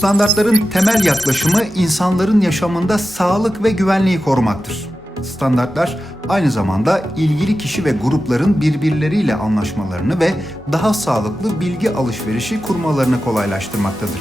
Standartların temel yaklaşımı insanların yaşamında sağlık ve güvenliği korumaktır. Standartlar aynı zamanda ilgili kişi ve grupların birbirleriyle anlaşmalarını ve daha sağlıklı bilgi alışverişi kurmalarını kolaylaştırmaktadır.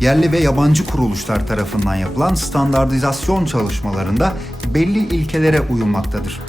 Yerli ve yabancı kuruluşlar tarafından yapılan standartizasyon çalışmalarında belli ilkelere uyulmaktadır.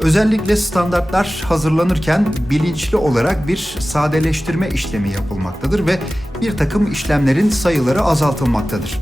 Özellikle standartlar hazırlanırken bilinçli olarak bir sadeleştirme işlemi yapılmaktadır ve bir takım işlemlerin sayıları azaltılmaktadır.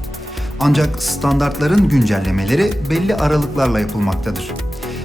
Ancak standartların güncellemeleri belli aralıklarla yapılmaktadır.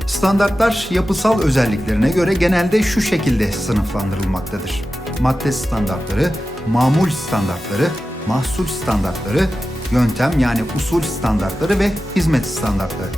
Standartlar yapısal özelliklerine göre genelde şu şekilde sınıflandırılmaktadır. Madde standartları, mamul standartları, mahsul standartları, yöntem yani usul standartları ve hizmet standartları.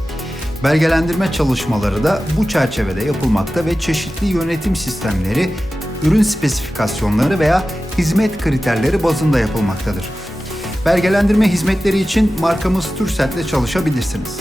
Belgelendirme çalışmaları da bu çerçevede yapılmakta ve çeşitli yönetim sistemleri, ürün spesifikasyonları veya hizmet kriterleri bazında yapılmaktadır. Belgelendirme hizmetleri için markamız Tursel'le çalışabilirsiniz.